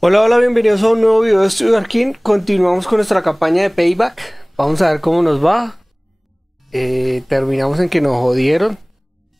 Hola, hola, bienvenidos a un nuevo video de Studio King. Continuamos con nuestra campaña de Payback. Vamos a ver cómo nos va. Eh, terminamos en que nos jodieron.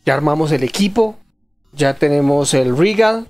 Ya armamos el equipo. Ya tenemos el Regal.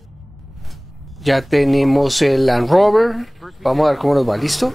Ya tenemos el Land Rover. Vamos a ver cómo nos va, ¿listo?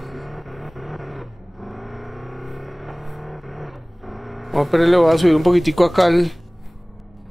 Vamos a le voy a subir un poquitico acá al,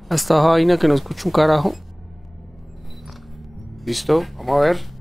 a esta vaina que no escucho un carajo. Listo, vamos a ver.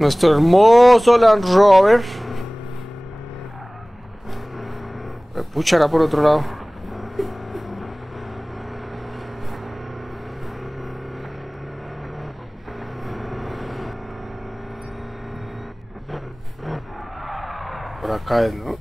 Nuestro hermoso Land Rover. Puchará por otro lado. Por acá es, ¿no?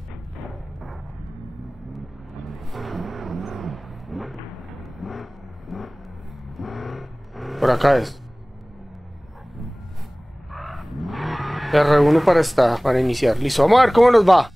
Por acá es. R1 para esta, para iniciar. Listo, vamos a ver cómo nos va.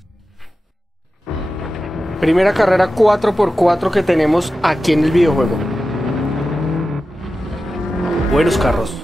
Primera carrera 4x4 que tenemos aquí en el videojuego. Buenos carros.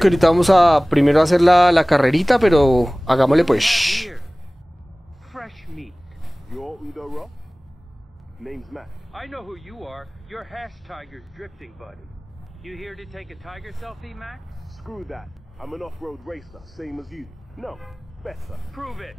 Que ahorita vamos a primero hacer la, la carrerita, pero hagámosle pues. I know who you are. You're Hash Tiger's drifting buddy. You here to take a tiger selfie, Max? Screw that. I'm an off-road racer, same as you. No, better. Prove it.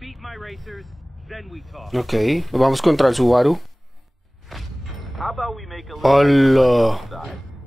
Beat my racers, then we talk. Ok, vamos contra el Subaru. How about we make a little Hola.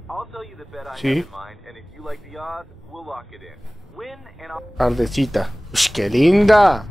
I'll tell you the bet I sí. have in mind, and if you like the odds, we'll lock it in. Win and I'll... Ardecita. Uy, qué linda.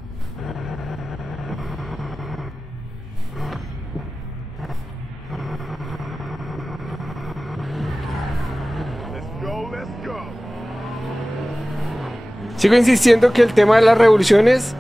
Sigo insistiendo que el tema de las revoluciones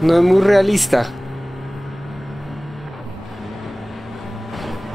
no es muy realista.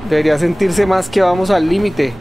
Debería sentirse más que vamos al límite.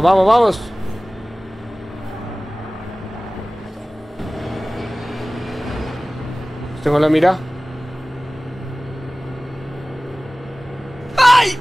Vamos, vamos, vamos. Tengo la mira. ¡Ay!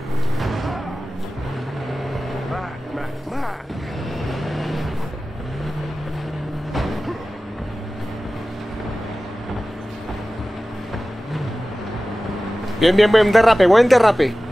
Bien, bien, buen derrape, buen derrape.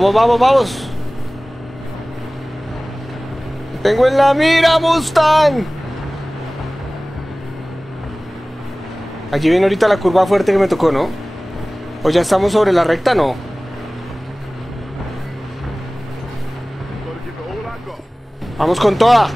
Vamos, vamos, vamos. Tengo en la mira, Mustang. Allí viene ahorita la curva fuerte que me tocó, ¿no? ¿O ya estamos sobre la recta? No. Vamos con toda.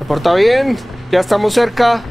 Se porta bien. Ya estamos cerca.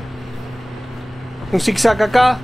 Un zigzag acá.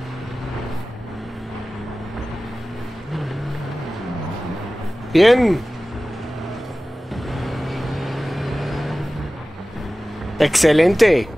Bien. Excelente.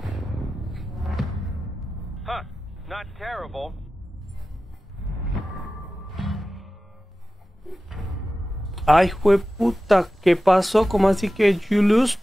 Ay, fue puta, ¿qué pasó? ¿Cómo así que you lose?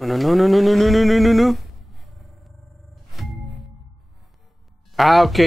No, no, no, no, no, no, no, no, no, no. Ah, ok.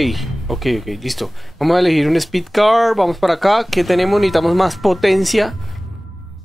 Ok, ok, listo. Vamos a elegir un speed car. Vamos para acá. ¿Qué tenemos? Necesitamos más potencia.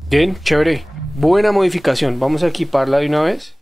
Bien, chévere. Buena modificación. Vamos a equiparla de una vez.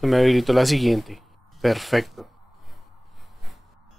Se me habilitó la siguiente. Perfecto.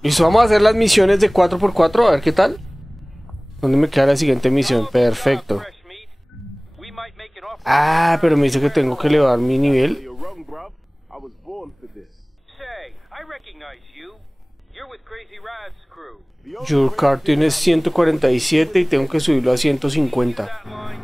Listo, vamos a hacer las misiones de 4x4. A ver qué tal. ¿Dónde me queda la siguiente misión? Perfecto. Ah, pero me dice que tengo que elevar mi nivel. Your car tiene get 147 y tengo que subirlo a 150. That line.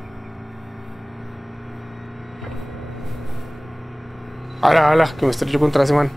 Ala, ala, que me estrello contra ese man.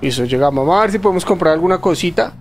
Listo, llegamos. Vamos a ver si podemos comprar alguna cosita.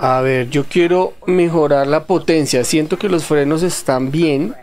A ver, yo quiero mejorar la potencia. Siento que los frenos están bien.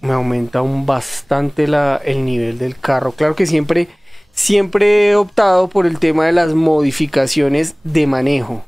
Me aumenta un bastante la- el nivel del carro. Claro que siempre, siempre he optado por el tema de las modificaciones de manejo.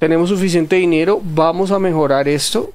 Tenemos suficiente dinero, vamos a mejorar esto.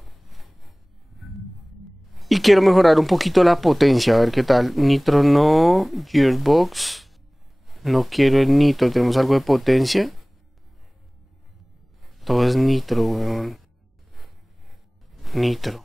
Y quiero mejorar un poquito la potencia, a ver qué tal. Nitro no, gearbox. No quiero el nitro, tenemos algo de potencia. Todo es nitro, weón. Nitro.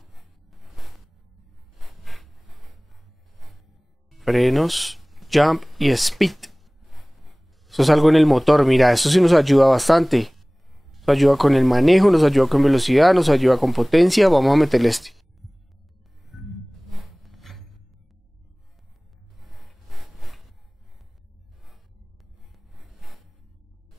Frenos, jump y speed. Eso es algo en el motor, mira, eso sí nos ayuda bastante. Nos ayuda con el manejo, nos ayuda con velocidad, nos ayuda con potencia. Vamos a meterle este.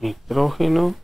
Nitrógeno.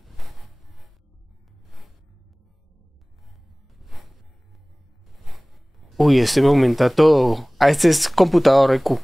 Uy, este me aumenta todo. Ah, este es computador EQ.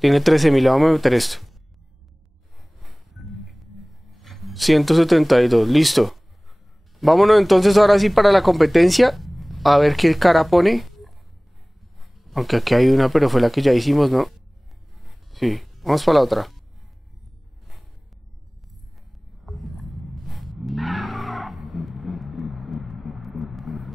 Tiene 13.000, vamos a meter esto. 172, listo. Vámonos entonces ahora sí para la competencia. A ver qué cara pone. Aunque aquí hay una, pero fue la que ya hicimos, ¿no? Sí, vamos para la otra.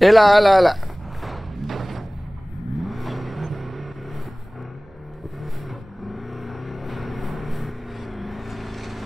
Ela, ala, ala.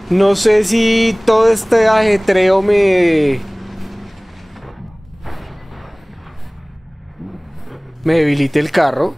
No sé si todo este ajetreo me... Me debilite el carro.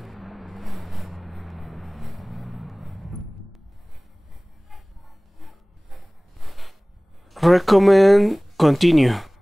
Recommend continue.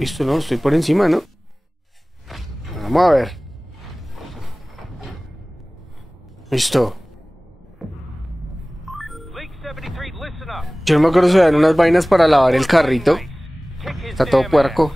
Listo, no, estoy por encima, ¿no? Vamos a ver. Listo. Leak 73, listen up. Yo no me acuerdo si dan unas vainas para lavar el carrito. Está todo puerco.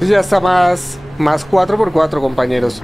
Ya está más, más 4x4, compañeros.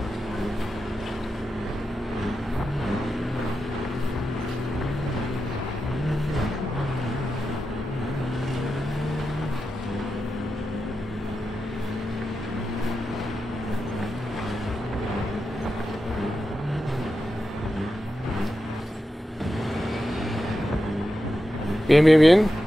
Bien, bien, bien.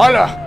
¡Hola!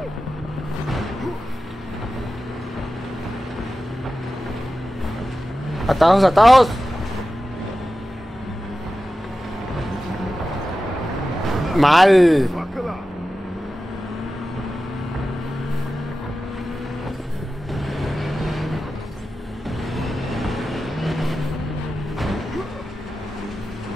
Atajos, atajos. Mal.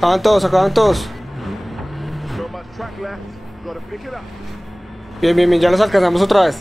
Acaban todos, acaban todos. Bien, bien, bien, ya los alcanzamos otra vez.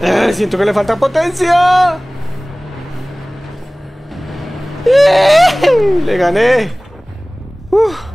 Eh, siento que le falta potencia. Eh, le gané. Uh.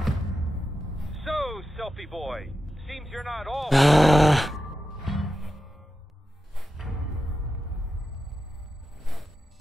Ah.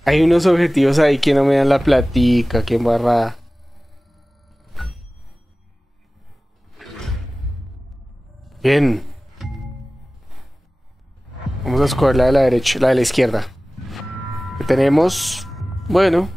Hay unos objetivos ahí que no me dan la platica, que embarrada. Bien. Vamos a escoger la de la derecha, la de la izquierda. Que tenemos. Bueno.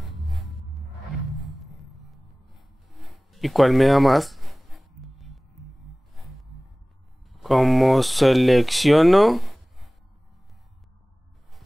¿Y cuál me da más? Como selecciono.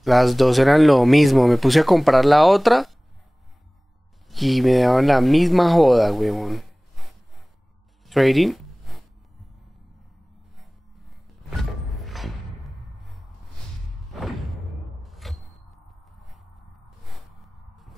Las dos eran lo mismo. Me puse a comprar la otra. Y me daban la misma joda, weón. Trading.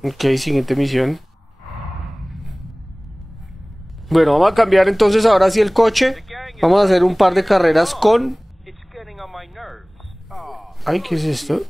Ok, siguiente misión. Bueno, vamos a cambiar entonces ahora sí el coche. Vamos a hacer un par de carreras con... It's getting on my nerves. Ay, ¿qué es esto?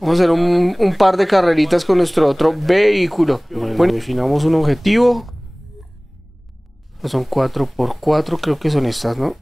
Vamos a hacer un, un par de carreritas con nuestro otro vehículo. Bueno, definamos un objetivo. Son 4x4, creo que son estas, ¿no?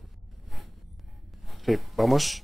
Sí, vamos.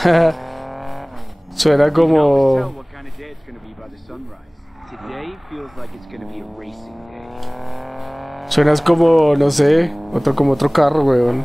Suena como... Suenas como, no sé, otro como otro carro, weón.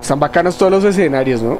Están bacanos todos los escenarios, ¿no?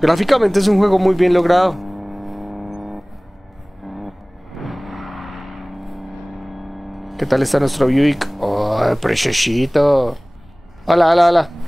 Gráficamente es un juego muy bien logrado. ¿Qué tal está nuestro Buick? ¡Oh, preciosito! Hola, hola, hola.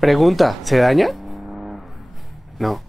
Pregunta, ¿se daña? No.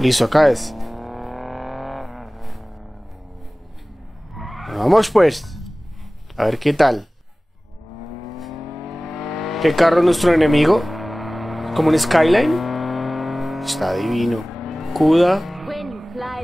Listo, acá es. Vamos pues. A ver qué tal. ¿Qué carro es nuestro enemigo? ¿Como un Skyline? Está divino. Cuda.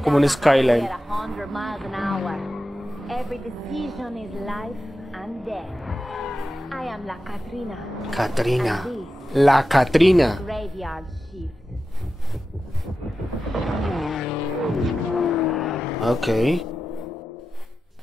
Como un Skyline. Every decision is life and death. I am la Katrina. La Katrina. Ok.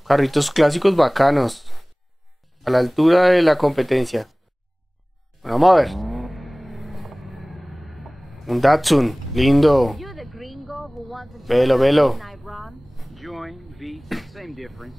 Carritos clásicos bacanos. A la altura de la competencia. Bueno, vamos a ver. Un Datsun. Lindo. You the gringo who wants to Velo, velo. Join, V, same difference.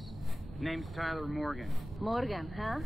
Name's Tyler Morgan. Morgan, huh?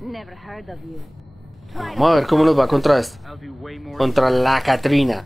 Never heard of you. Try Vamos a ver cómo nos va contra more. Contra la Katrina.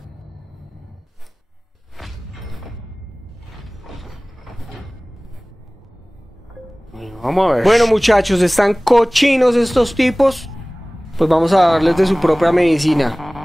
Bueno, Vamos a ver. Bueno, muchachos, están cochinos estos tipos. Pues vamos a darles de su propia medicina.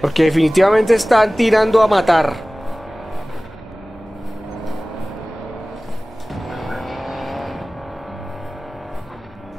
Porque definitivamente están tirando a matar.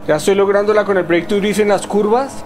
Ya estoy lográndola con el breakthrough en las curvas.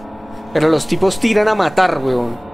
Pero los tipos tiran a matar, weón.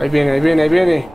Ahí viene, ahí viene, ahí viene.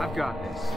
I've got this.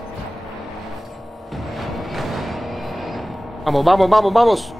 Vamos, vamos, vamos, vamos.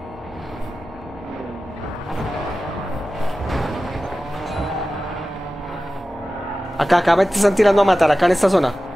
Acá, acá me están tirando a matar, acá en esta zona.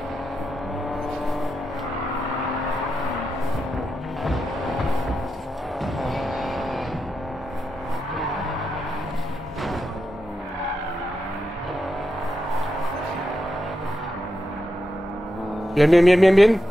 Bien, bien, bien, bien, bien.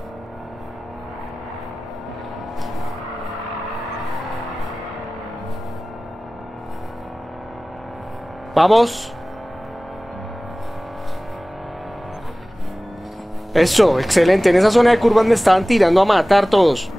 Vamos. Eso, excelente. En esa zona de curvas me estaban tirando a matar todos.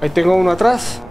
Ahí tengo uno atrás.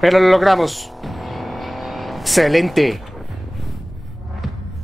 Pero lo logramos. Excelente.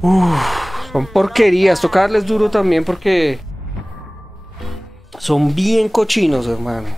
Uf, son porquerías. Tocarles duro también porque... Son bien cochinos, hermano.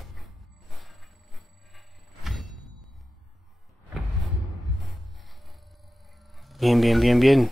Bien, bien, bien, bien.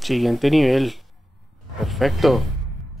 Siguiente nivel. Perfecto.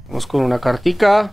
Vamos con una cartica.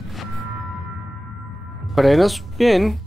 Frenos, bien.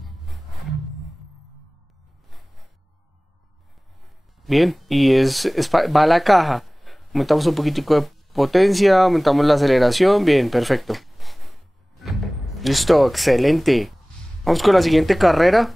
Bien, y es, es pa- va a la caja. Aumentamos un poquitico de potencia, aumentamos la aceleración. Bien, perfecto. Listo, excelente. Vamos con la siguiente carrera.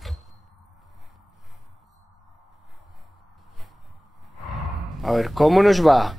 A ver, ¿cómo nos va?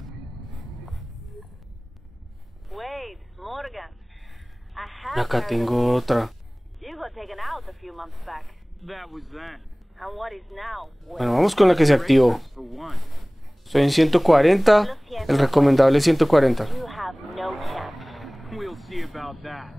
Acá tengo otra. Bueno, vamos con la que se activó. Estoy en 140. El recomendable es 140. you have no chance. We'll see about that.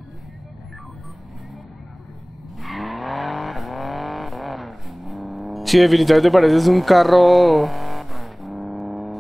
Sí, definitivamente pareces un carro.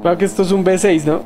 Claro que esto es un V6, ¿no?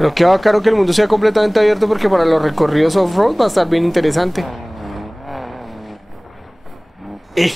Pero qué bacano que el mundo sea completamente abierto porque para los recorridos off-road va a estar bien interesante. Eh.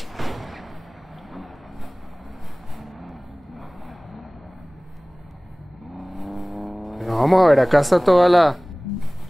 Bueno, vamos a ver, acá está toda la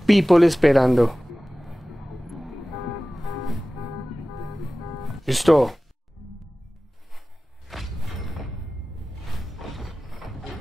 people esperando. Listo.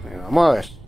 Bueno, vamos a ver.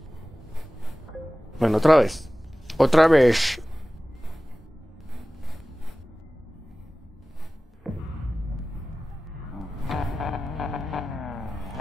Bueno, otra vez. Otra vez.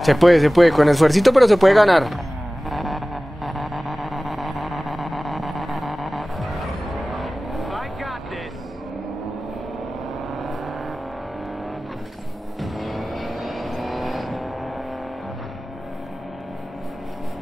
Se puede, se puede, con esfuercito, pero se puede ganar.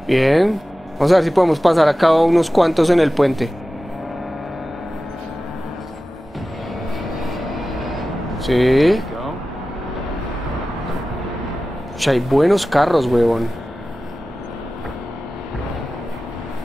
Bien. Vamos a ver si podemos pasar acá unos cuantos en el puente. Sí. Ush, hay buenos carros, huevón.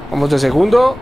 Vamos de segundo.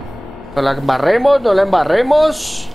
No la embarremos, no la embarremos.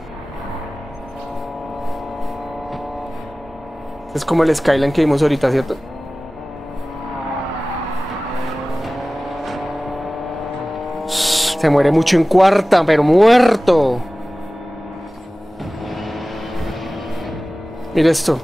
Es como el Skyline que vimos ahorita, ¿cierto? Se muere mucho en cuarta, pero muerto. Mira esto.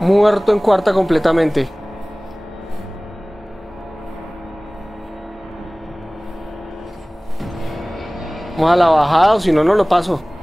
Muerto en cuarta completamente. Vamos a la bajada, o si no, no lo paso.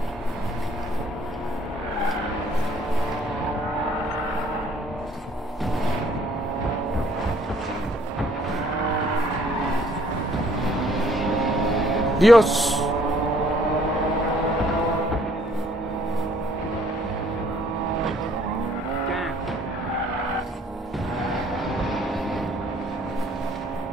Dios.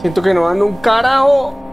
Siento que no ando un carajo.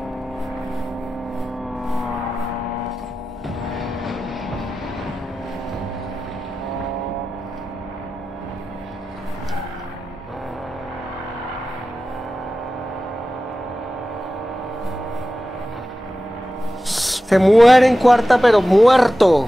Se muere en cuarta, pero muerto.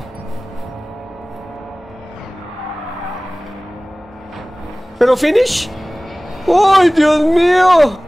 Pero finish. ¡Ay, Dios mío!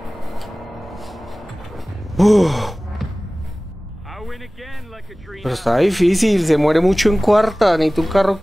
Pero está difícil, se muere mucho en cuarta. Necesito un carro.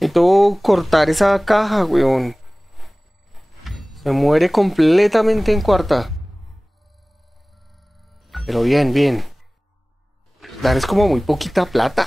Necesito cortar esa caja, weón. Se muere completamente en cuarta. Pero bien, bien. Dan es como muy poquita plata.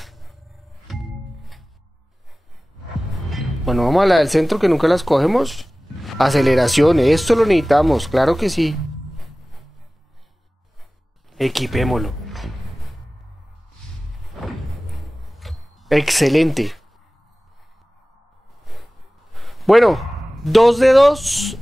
Bueno, vamos a la del centro que nunca las cogemos. Aceleración, esto lo necesitamos, claro que sí. Equipémoslo. Excelente. Bueno, dos de dos.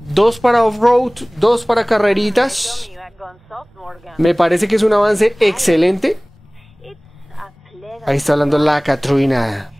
Dos para off-road, dos para carreritas. Me parece que es un avance excelente. Ahí está hablando la Katrina.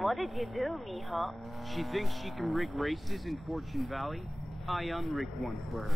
What did you do, mijo? She thinks she can rig races in Fortune Valley. I unrigged one for her.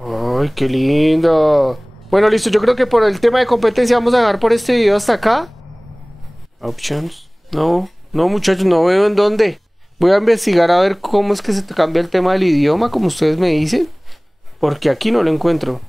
Ay, qué lindo. Bueno, listo. Yo creo que por el tema de competencia vamos a dejar por este video hasta acá. Options. No, no muchachos, no veo en dónde. Voy a investigar a ver cómo es que se cambia el tema del idioma, como ustedes me dicen. Porque aquí no lo encuentro.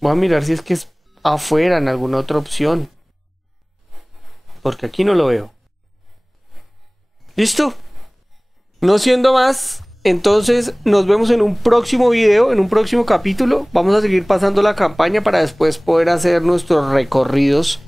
Voy a mirar si es que es afuera en alguna otra opción. Porque aquí no lo veo. ¿Listo? No siendo más, entonces nos vemos en un próximo video, en un próximo capítulo. Vamos a seguir pasando la campaña para después poder hacer nuestros recorridos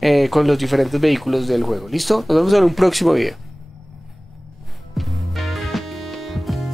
eh, con los diferentes vehículos del juego. ¿Listo? Nos vemos en un próximo video.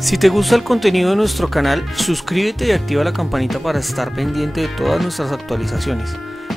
Si te gusta el contenido de nuestro canal, suscríbete y activa la campanita para estar pendiente de todas nuestras actualizaciones.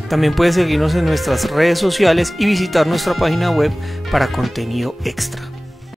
También puedes seguirnos en nuestras redes sociales y visitar nuestra página web para contenido extra.